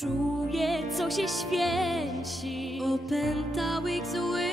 Czuję, co się święci. Opętał ich zły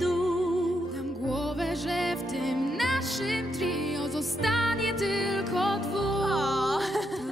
duch. Dam głowę, że w tym naszym trio zostanie tylko dwóch.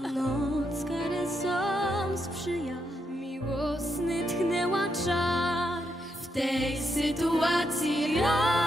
Ta noc karesom sprzyja. Miłosny tchnęła czar. W tej sytuacji romantycznej,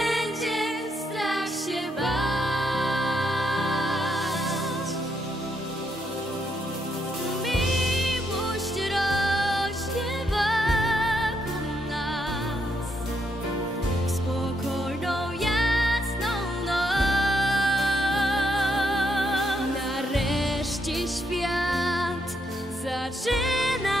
zaczyna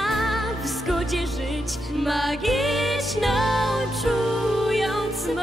w zgodzie żyć, magiczną czując moc.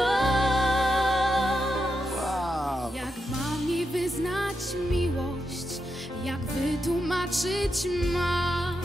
Wow. Jak mam mi wyznać miłość, jak wytłumaczyć mam,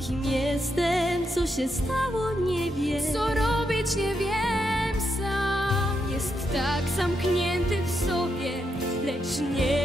Kim jestem, co się stało, nie wiem. co robić nie wiem sam. Jest tak zamknięty w sobie, lecz nie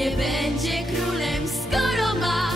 nie będzie królem, skoro ma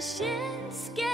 先 scared